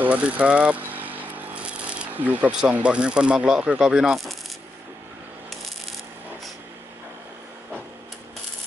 สวัสดีครับ อยู่กับส่องบอกเห็นคนมักเลาะคือเก็พี่น้อง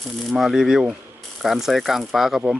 วันนี้มารีวิว การใส่กลางปลาครับผม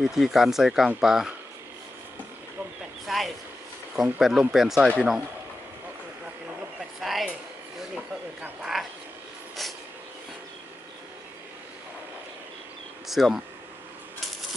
วิธีการใส่กลางปลาลมเป็ดไส้ของแปดลมแปลนไส้พี่น้องเขาเอิดว่าเป็นลมเป็ดไส้เดี๋ยวนี้เขาเอิดข้างปลาเสื่อม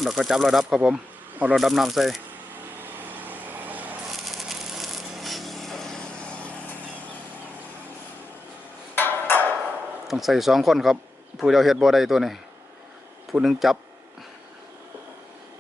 แล้วก็จับระดับครับผม เอาระดับน้ำใส่ ต้องใส่สองคนครับ ผู้เดียวเห็ดบ่ได้ตัวนี้ผู้หนึ่งจับ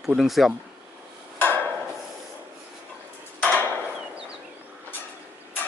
ผู้หนึ่งเสื่อม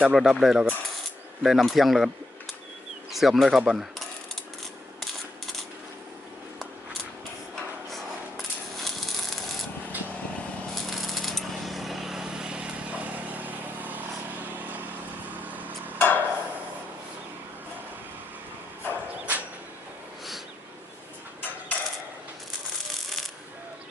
จับระดับได้แล้วก็ได้นำเที่ยงแล้วเสื่อมเลยครับบัน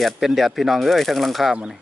แดดเป็นแดดพี่น้องเอ้ยทั้งลังคามันนี่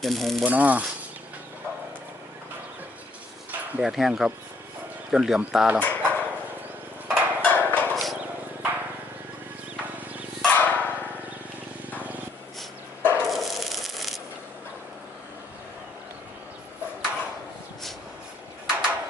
เป็นหงบนอแดดแห้งครับ จนเหลื่อมตาแล้ว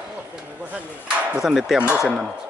โอ้เป็นอยู่ว่าท่านนี่บ่ทันได้เตรียมไว้เส้นนั้น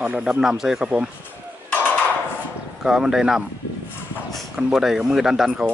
เอาราดับน้ำใส่ครับผมก็มันได้น้ำกันบ่ได้กับมือดันๆเขา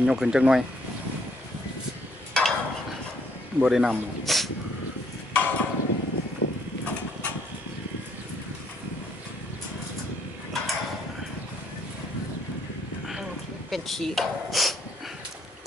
นยกขึ้นจักหน่อยบ่ได้นำเป็นฉีก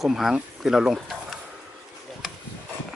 คมหางที่เราลง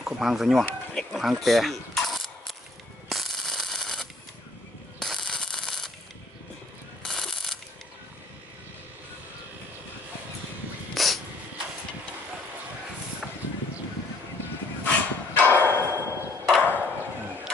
คมหางสะญัวเล็กมันหางแปร ฉีก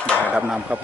ได้ระดับน้ำครับ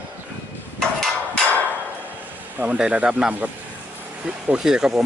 ถ้า มันได้ระดับน้ำครับ โอเคครับผม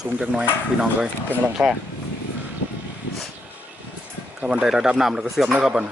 สูงจักหน่อยพี่น้องเลยเพิ่งลองค่าถ้ามันได้ระดับน้ำแล้วก็เสื่อมนะครับบัน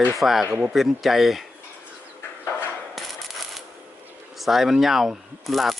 ไฟฟ้าก็บ่เป็นใจ สายมันยาวหลาก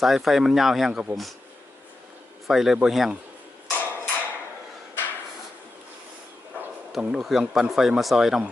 สายไฟมันยาวแห้งครับผม ไฟเลยบ่แห้งต้องเอาเครื่องปั่นไฟมาซอยนำ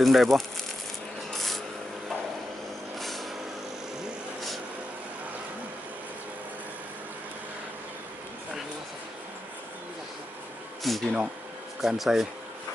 ดึงได้บ่ นี่พี่น้องการใส่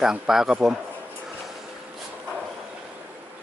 กลางปลาครับผม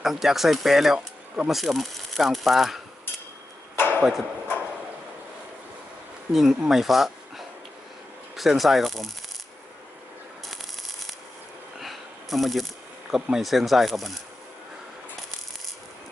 หลังจากใส่แปรแล้วก็มาเสื่อมกลางปลาปล่อยจะยิงไม้ฟ้าเสื่องไส้ครับผมเอามายึดกับไม้เสื่องไส้ครับมัน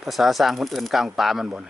ภาษาสร้างคนอื่นกลางปลามันบ่น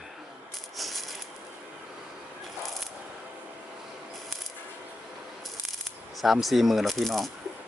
ามสี่หมื่นแล้วพี่น้อง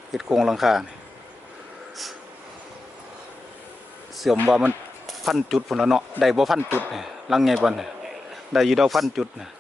เฮ็ดโครงหลังคานี่เสื่อมว่ามันพันจุดผลล้วเนาะได้บ่พันจุดเนี่ยลังไงบ่เนี่ยได้อยู่ดาวพันจุดเนี่ย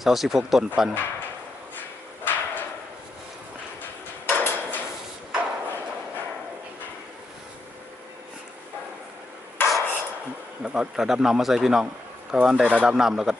เสาสิบหกต้นปันแล้วก็ระดับน้ำมาใส่พี่น้องถ้าว่าอันใดระดับน้ำแล้วก็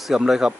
เสื่อมเลยครับ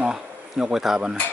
อ๋อยกไว้ทาบันนะ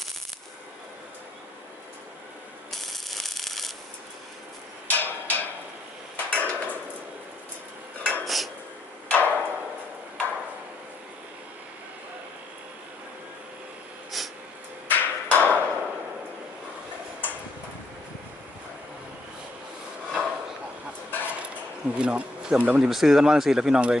นี่พี่น้องเสื่อมแล้วมันจะไปซื้อกันว่าังสี่แล้วพี่น้องเลย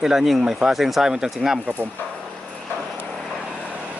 เวลายิงไม้ฟ้าเส้งซ้ายมันจังสิง่ำครับผม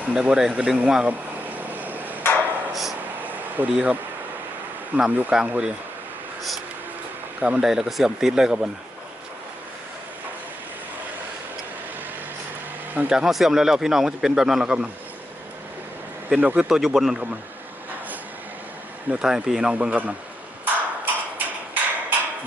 มันได้บ่ได้ก็ดึงออกมาครับพอดีครับนำอยู่กลางพอดีกลางบันไดแล้วก็เสื่อมติดเลยครับมันหลังจากเขาเสื่อมแล้วแล้วพี่น้องมันจะเป็นแบบนั้นแหละครับนั่นเป็นแบบคือตัวอยู่บนนั่นครับมัน เนื้อไทยพี่น้องเบิ้งครับนั่น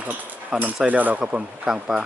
ครับเอาน้ำใส่แล้วแล้วครับผมกลางปลา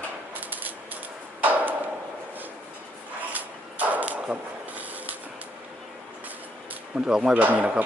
ครับ มันจะออกมาแบบนี้นะครับ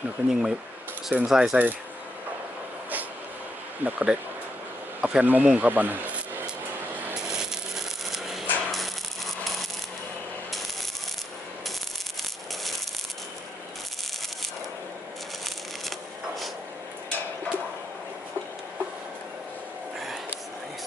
เดี๋ยวก็ยิงไม่เสียงใส่ใส่แล้วก็ได้เอาแผ่นมะม่วงครับบันสา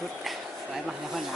สุดสายมาแล้วพ่อนะ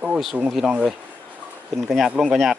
โอ้ย สูงพี่น้องเลยขึ้นกระยากลงกระยาก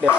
เด็ด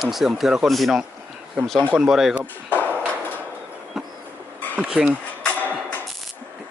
ต้องเสื่อมเทือละคนพี่น้องเสื่อมสองคนบ่ได้ครับ เข่ง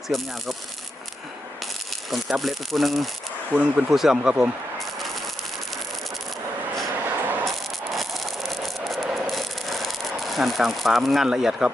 เสื่อมยากครับต้องจับเล็กผู้หนึ่งผู้หนึ่งเป็นผู้เสื่อมครับผมงานกลางฟ้ามันงานละเอียดครับ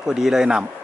พอดีเลยนำ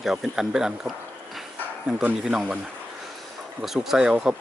เดี๋ยวเป็นอันเป็นอันครับยังต้นนี้พี่น้องวันนะแล้วก็สุกใส่เอาครับ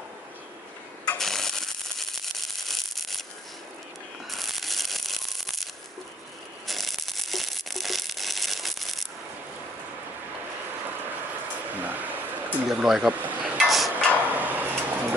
นเรียบร้อยครับ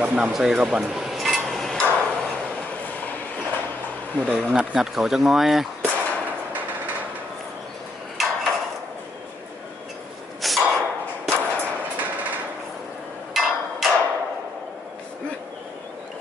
รับนำใส่ครับบันเมื่อใดงัดงัดเขาจักน้อย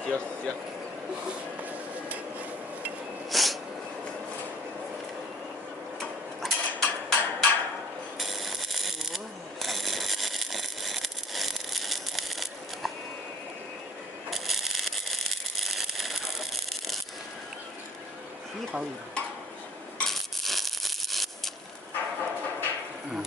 เสียเสีย สีเขา อีก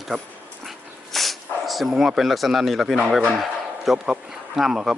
ครับสมมติว่าเป็นลักษณะนี้แล้วพี่น้องไว้บันจบครับงามเหรอครับ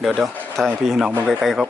เดี๋ยวเดี๋ยวถ่ายให้พี่น้องเบิ่งไกลๆครับ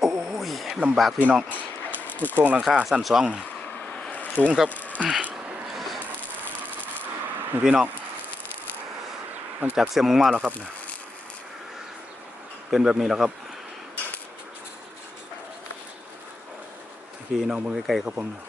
โอ้ยลำบากพี่น้องโครงหลังคาสั้นสองสูงครับนี่พี่น้องหลังจากเสียมงมาแล้วครับเนี่ย เป็นแบบนี้แล้วครับพี่น้องเบิ่งใกล้ๆครับผมเนี่ย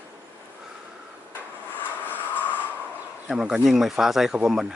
แอมมันก็ยิงไม้ฟ้าใสครับผมมัน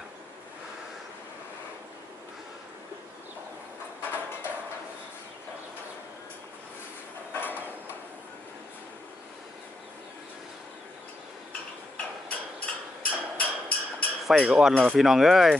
ไฟก็อ่อนแล้วพี่น้องเอ้ย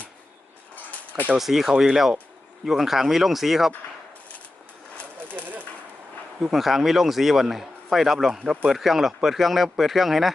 ก็เจ้าสีเขาอีกแล้ว อยู่ข้างๆมีลงสีครับอยู่ข้างๆมีลงสีวันนี้ไฟดับแล้วเดี๋ยวเปิดเครื่องแล้วเปิดเครื่องแล้วเปิดเครื่องให้นะ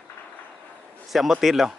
เสียมบติดแล้ว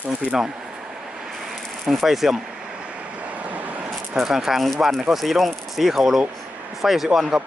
เบิ่งพี่น้องเบิ่งไฟเสื่อมถ้าข้างๆบ้านเขาสีลงสีเขาโลไฟสิอ่อนครับ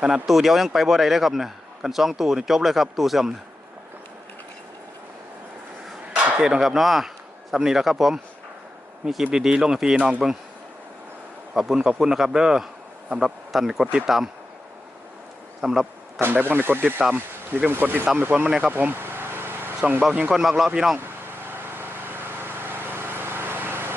ขนาดตู้เดียวยังไปบ่ได้เลยครับเนี่ย กันสองตู้นี่จบเลยครับตู้เสื่อมโอเคนะครับเนาะสำนีแล้วครับผม มีคลิปดีๆลงให้พี่น้องเบิงขอบคุณขอบคุณนะครับ เด้อสำหรับท่านกดติดตามสำหรับท่านใดบ่ได้กดติดตามอย่าลืมกดติดตามไปคนมันนะครับผมส่งเบาหิงคนมักล้อพี่น้อง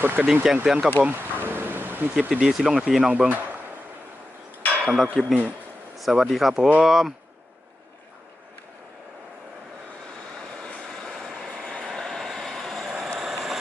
กดกระดิ่งแจ้งเตือนครับผม มีคลิปดีๆสิลงให้พี่น้องเบิงสำหรับคลิปนี้ สวัสดีครับผม